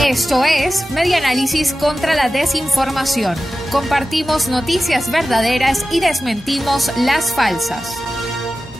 Esto es Media Análisis contra la Desinformación. Compartimos noticias verdaderas y desmentimos las falsas.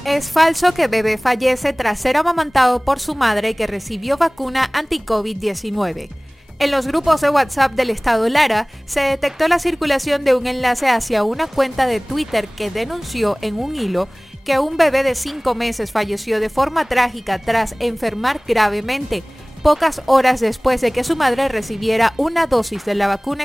Es falso que bebé fallece tras ser amamantado por su madre que recibió vacuna anti-COVID-19. En los grupos de WhatsApp del Estado Lara se detectó la circulación de un enlace hacia una cuenta de Twitter que denunció en un hilo que un bebé de 5 meses falleció de forma trágica tras enfermar gravemente pocas horas después de que su madre recibiera una dosis de la vacuna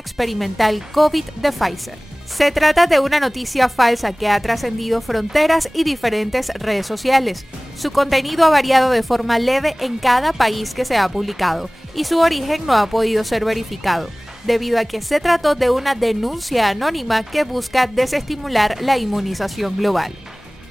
experimental COVID de Pfizer. Se trata de una noticia falsa que ha trascendido fronteras y diferentes redes sociales. Su contenido ha variado de forma leve en cada país que se ha publicado y su origen no ha podido ser verificado, debido a que se trató de una denuncia anónima que busca desestimular la inmunización global.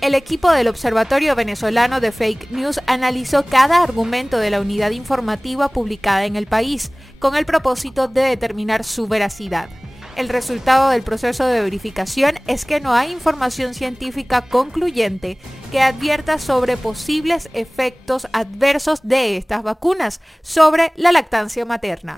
El equipo del Observatorio Venezolano de Fake News analizó cada argumento de la unidad informativa publicada en el país, con el propósito de determinar su veracidad. El resultado del proceso de verificación es que no hay información científica concluyente que advierta sobre posibles efectos adversos de estas vacunas sobre la lactancia materna.